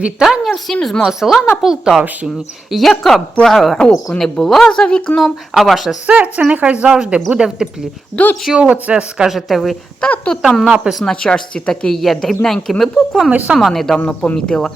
Вітання всім з мого на Полтавщині. Яка б року не була за вікном, а ваше серце нехай завжди буде в теплі. До чого це скажете ви? Та то там напис на чашці такий є дрібненькими буквами, сама недавно помітила.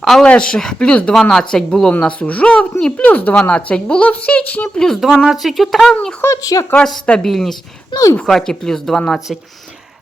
Але ж плюс 12 було в нас у жовтні, плюс 12 було в січні, плюс 12 у травні, хоч якась стабільність. Ну і в хаті плюс 12.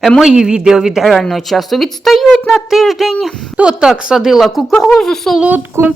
Е, Мої відео від реального часу відстають на тиждень. То так садила кукурузу солодку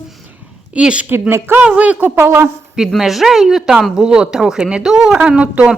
і шкідника викопала під межею. Там було трохи недоорано, то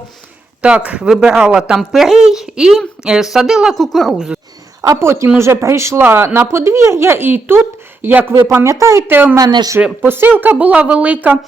так вибирала там перій і е, садила кукурузу. А потім уже прийшла на подвір'я, і тут, як ви пам'ятаєте, у мене ж посилка була велика.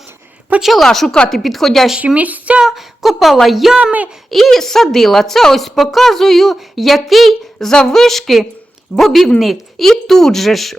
Почала шукати підходящі місця, копала ями і садила. Це ось показую, який заввишки бобівник. І тут же ж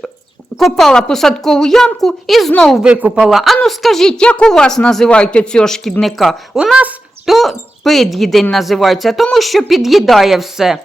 копала посадкову ямку і знову викопала. Ану скажіть, як у вас називають оцього шкідника? У нас то під'їдень називається, тому що під'їдає все.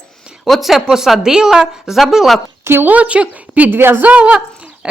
Оце посадила, забила кілочок, підв'язала.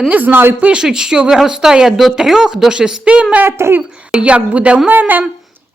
Не знаю, пишуть, що виростає до 3 до 6 метрів. Як буде в мене,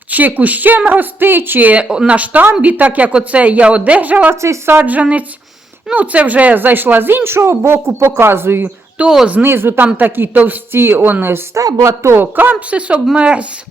чи кущем рости, чи на штамбі, так як оце я одержала цей саджанець. Ну, це вже зайшла з іншого боку, показую. То знизу там такі товсті он, стебла, то кампсис обмерз.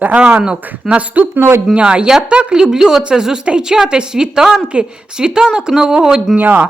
Ранок наступного дня. Я так люблю оце зустрічати світанки, світанок нового дня.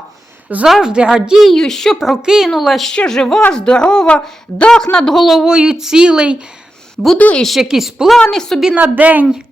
Завжди радію, що прокинула, що жива, здорова, дах над головою цілий. Будуєш якісь плани собі на день.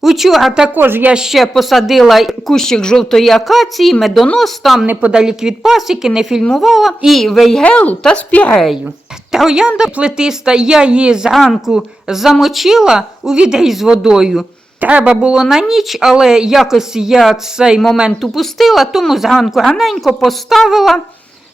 Учора також я ще посадила кущик жовтої акації, медонос там неподалік від пасіки, не фільмувала, і вейгелу та спірею. Троянда плетиста, я її зранку замочила у відрі з водою. Треба було на ніч, але якось я цей момент упустила, тому зранку раненько поставила.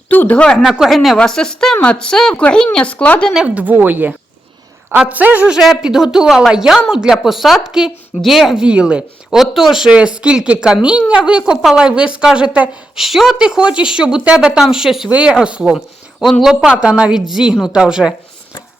Тут гарна коренева система, це коріння складене вдвоє. А це ж уже підготувала яму для посадки гервіли. Отож, е, скільки каміння викопала, і ви скажете, що ти хочеш, щоб у тебе там щось виросло. Он лопата навіть зігнута вже.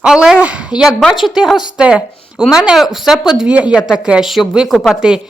Але, як бачите, росте. У мене все подвір'я таке, щоб викопати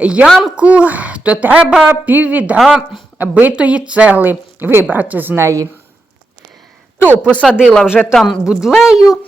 ямку, то треба піввідра битої цегли вибрати з неї. То посадила вже там будлею.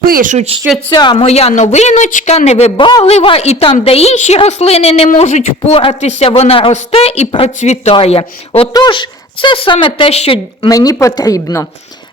Пишуть, що ця моя новиночка невибаглива, і там, де інші рослини не можуть впоратися, вона росте і процвітає. Отож, це саме те, що мені потрібно.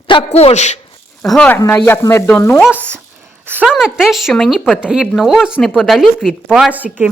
Також гарна, як медонос, саме те, що мені потрібно, ось неподалік від пасіки.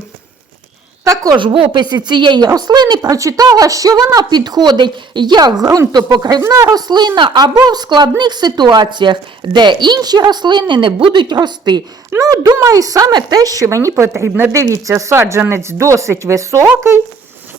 Також в описі цієї рослини прочитала, що вона підходить як ґрунтопокривна рослина або в складних ситуаціях, де інші рослини не будуть рости. Ну, думаю, саме те, що мені потрібно. Дивіться, саджанець досить високий.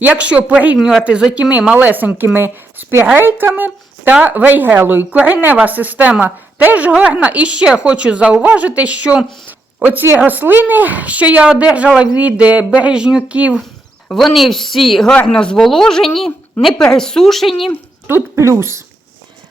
Якщо порівнювати з отіми малесенькими спірейками та вейгелою. Коренева система теж гарна. І ще хочу зауважити, що Оці рослини, що я одержала від е, бережнюків, вони всі гарно зволожені, не пересушені. Тут плюс.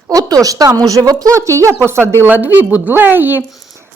Отож, там у живоплоті я посадила дві будлеї,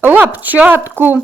лапчатку,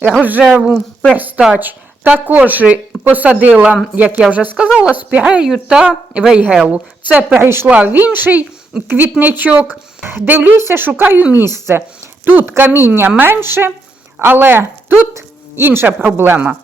рожеву перстач. Також посадила, як я вже сказала, спірею та вейгелу. Це перейшла в інший квітничок. Дивлюся, шукаю місце. Тут каміння менше. Але тут інша проблема.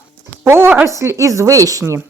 Поросль із вишні.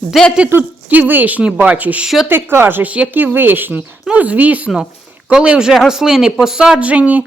Де ти тут ті вишні бачиш? Що ти кажеш, які вишні? Ну, звісно, коли вже рослини посаджені,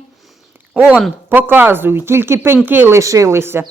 он, показую, тільки пеньки лишилися.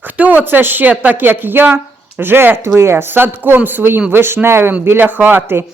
Хто це ще, так як я, жертвує садком своїм вишневим біля хати?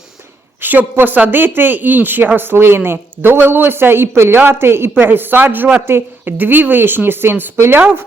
Щоб посадити інші рослини. Довелося і пиляти, і пересаджувати. Дві вишні син спиляв.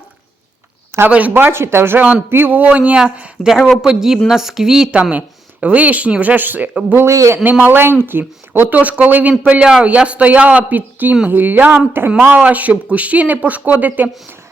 А ви ж бачите, вже он півонія деревоподібна з квітами. Вишні вже ж були немаленькі. Отож, коли він пиляв, я стояла під тим гіллям, тримала, щоб кущі не пошкодити.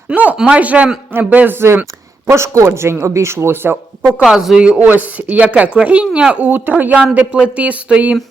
Ну, майже без пошкоджень обійшлося. Показую ось яке коріння у троянди плетистої.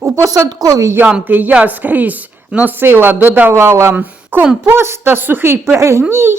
У посадкові ямки я скрізь носила, додавала компост та сухий перегній,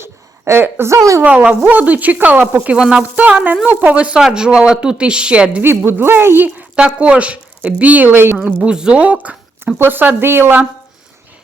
е, заливала воду, чекала, поки вона втане. Ну, повисаджувала тут іще дві будлеї, також білий бузок посадила.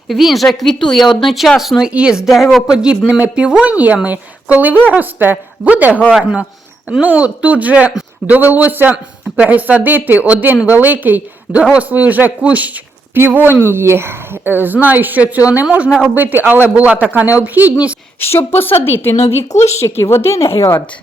Він же квітує одночасно із деревоподібними півоніями. Коли виросте, буде гарно. Ну, тут же довелося пересадити один великий дорослий вже кущ півонії. Е, Знаю, що цього не можна робити, але була така необхідність, щоб посадити нові кущики в один ряд.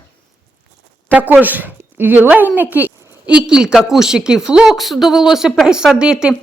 Також лілейники і кілька кущиків флоксу довелося пересадити.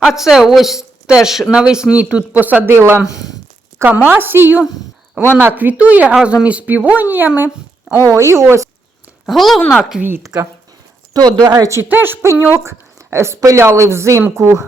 А це ось теж навесні тут посадила камасію. Вона квітує разом із півоніями. О, і ось головна квітка. То, до речі, теж пеньок. Е, Спиляли взимку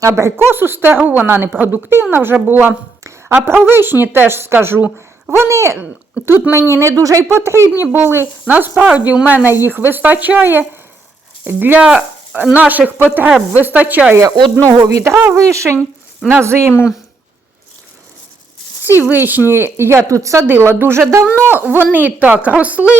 абрикосу стару, вона непродуктивна вже була. А про вишні теж скажу. Вони тут мені не дуже й потрібні були. Насправді в мене їх вистачає. Для наших потреб вистачає одного відра вишень на зиму. Ці вишні я тут садила дуже давно, вони так росли,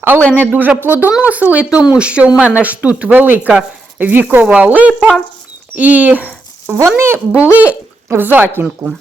але не дуже плодоносили, тому що в мене ж тут велика вікова липа, і вони були в затінку.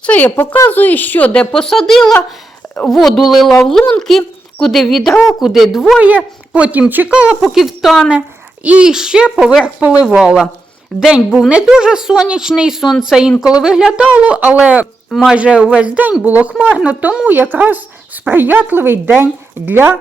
Це я показую, що де посадила, воду лила в лунки, куди відро, куди двоє, потім чекала, поки втане, і ще поверх поливала. День був не дуже сонячний, сонце інколи виглядало, але майже увесь день було хмарно, тому якраз сприятливий день для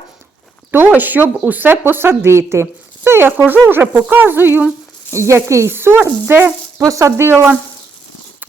того, щоб усе посадити. Це я хожу, вже показую, який сорт де посадила.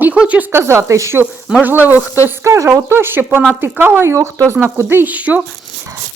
І хочу сказати, що, можливо, хтось скаже, ото що понатикала його, хто зна куди і що.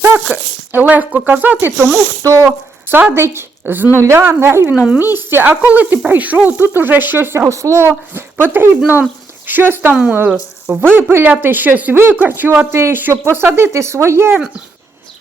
Так легко казати тому, хто садить з нуля на рівному місці, а коли ти прийшов, тут уже щось росло, потрібно щось там е, випиляти, щось викорчувати, щоб посадити своє.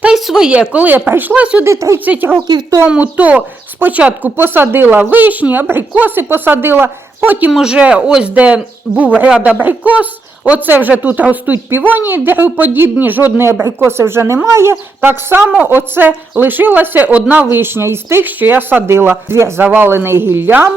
Та й своє, коли я прийшла сюди 30 років тому, то спочатку посадила вишні, абрикоси посадила, потім уже ось де був ряд абрикос, оце вже тут ростуть півоні деревоподібні, жодної абрикоси вже немає. Так само оце лишилася одна вишня із тих, що я садила. Двір завалений гіллям,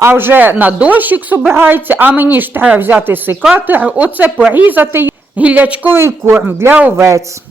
а вже на дощик собирається, а мені ж треба взяти секатор, оце порізати гіллячковий корм для овець.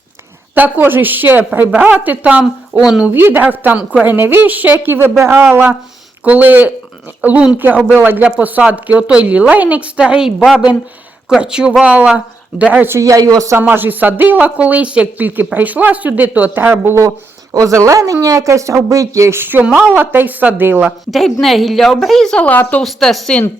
Також іще прибрати там, он у відрах, там кореневище, які вибирала, коли лунки робила для посадки, отой лілейник старий, бабин корчувала. До речі, я його сама ж і садила колись, як тільки прийшла сюди, то треба було озеленення якесь робити, що мала, та й садила. Дрібне гілля обрізала, а товсте син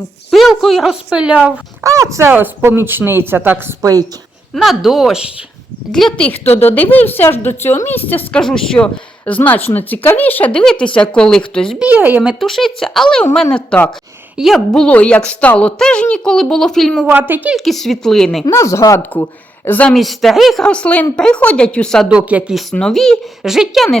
пилкою розпиляв. А це ось помічниця так спить. На дощ. Для тих, хто додивився аж до цього місця, скажу, що значно цікавіше дивитися, коли хтось бігає, метушиться, але у мене так. Як було і як стало, теж ніколи було фільмувати, тільки світлини на згадку. Замість старих рослин приходять у садок якісь нові, життя не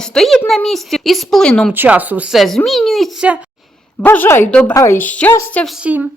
стоїть на місці, і з плином часу все змінюється. Бажаю добра і щастя всім.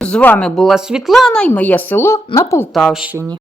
З вами була Світлана і моє село на Полтавщині.